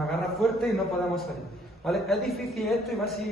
agarra fuerte y no podemos salir. ¿Vale? Es difícil esto y más si